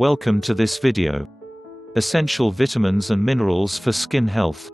Welcome to this video. Essential vitamins and minerals for skin health.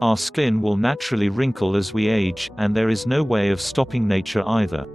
Our skin will naturally wrinkle as we age, and there is no way of stopping nature either.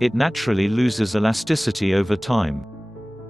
It naturally loses elasticity over time.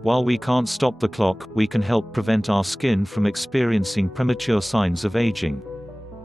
While we can't stop the clock, we can help prevent our skin from experiencing premature signs of aging.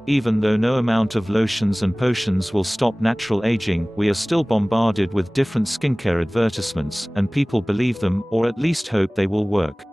Even though no amount of lotions and potions will stop natural aging, we are still bombarded with different skincare advertisements, and people believe them, or at least hope they will work.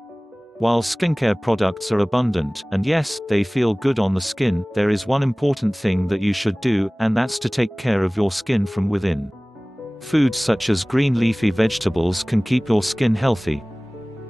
While skincare products are abundant, and yes, they feel good on the skin, there is one important thing that you should do, and that's to take care of your skin from within. Foods such as green leafy vegetables can keep your skin healthy.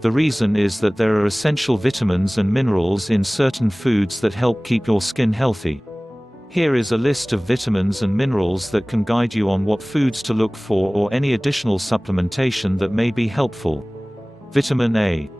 The reason is that there are essential vitamins and minerals in certain foods that help keep your skin healthy. Here is a list of vitamins and minerals that can guide you on what foods to look for or any additional supplementation that may be helpful. Vitamin A.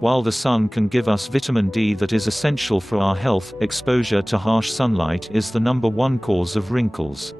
While the sun can give us vitamin D that is essential for our health, exposure to harsh sunlight is the number one cause of wrinkles.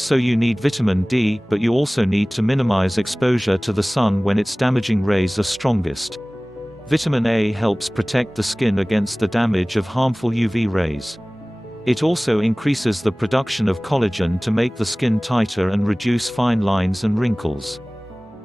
So you need vitamin D, but you also need to minimize exposure to the sun when its damaging rays are strongest. Vitamin A helps protect the skin against the damage of harmful UV rays. It also increases the production of collagen to make the skin tighter and reduce fine lines and wrinkles.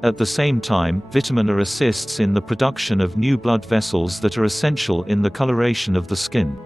At the same time, vitamin A assists in the production of new blood vessels that are essential in the coloration of the skin.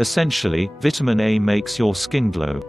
Essentially, vitamin A makes your skin glow.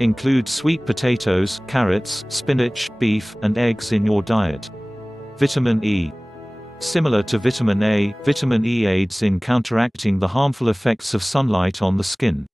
Include sweet potatoes, carrots, spinach, beef, and eggs in your diet. Vitamin E. Similar to vitamin A, vitamin E aids in counteracting the harmful effects of sunlight on the skin.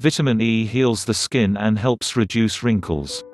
Vitamin E heals the skin and helps reduce wrinkles.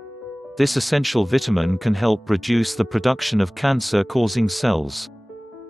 This essential vitamin can help reduce the production of cancer-causing cells.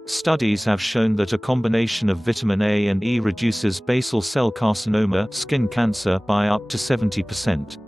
Studies have shown that a combination of vitamin A and E reduces basal cell carcinoma skin cancer by up to 70%.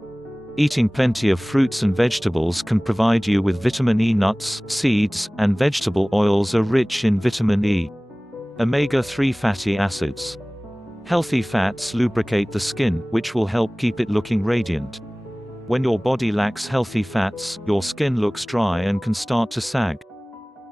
Eating plenty of fruits and vegetables can provide you with vitamin E nuts, seeds, and vegetable oils are rich in vitamin E. Omega-3 fatty acids. Healthy fats lubricate the skin, which will help keep it looking radiant. When your body lacks healthy fats, your skin looks dry and can start to sag.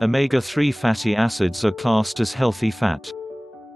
Omega-3 fatty acids are classed as healthy fat.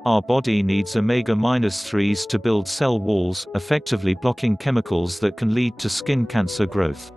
Our body needs omega-3s to build cell walls, effectively blocking chemicals that can lead to skin cancer growth.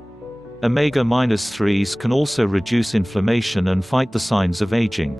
Omega-3s can also reduce inflammation and fight the signs of aging.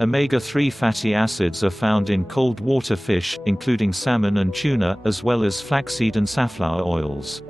Omega-3 fatty acids are found in cold water fish, including salmon and tuna, as well as flaxseed and safflower oils.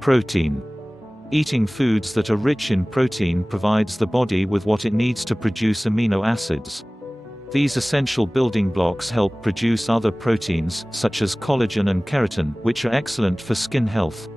Protein Eating foods that are rich in protein provides the body with what it needs to produce amino acids. These essential building blocks help produce other proteins, such as collagen and keratin, which are excellent for skin health.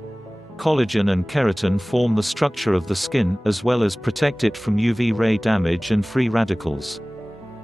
Collagen and keratin form the structure of the skin, as well as protect it from UV ray damage and free radicals.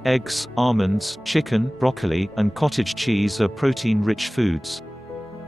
Eggs, almonds, chicken, broccoli, and cottage cheese are protein-rich foods.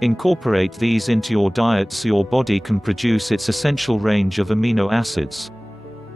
Incorporate these into your diet so your body can produce its essential range of amino acids.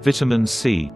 Vitamin C.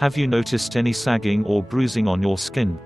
Have you noticed any sagging or bruising on your skin?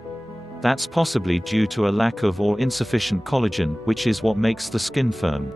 That's possibly due to a lack of or insufficient collagen, which is what makes the skin firm.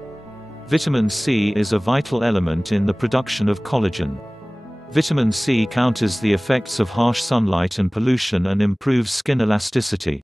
Vitamin C is a vital element in the production of collagen. Vitamin C counters the effects of harsh sunlight and pollution and improves skin elasticity.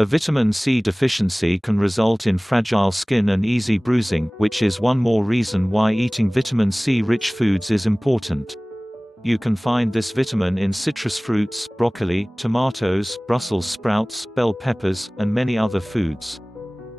A vitamin C deficiency can result in fragile skin and easy bruising, which is one more reason why eating vitamin C-rich foods is important. You can find this vitamin in citrus fruits, broccoli, tomatoes, Brussels sprouts, bell peppers, and many other foods.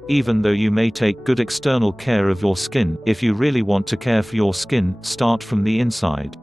Even though you may take good external care of your skin, if you really want to care for your skin, start from the inside.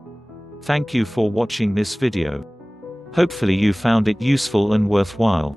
Thank you for watching this video. Hopefully you found it useful and worthwhile.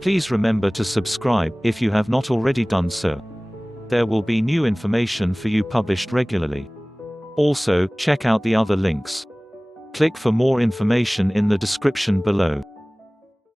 Please remember to subscribe, if you have not already done so. There will be new information for you published regularly. Also, check out the other links. Click for more information in the description below.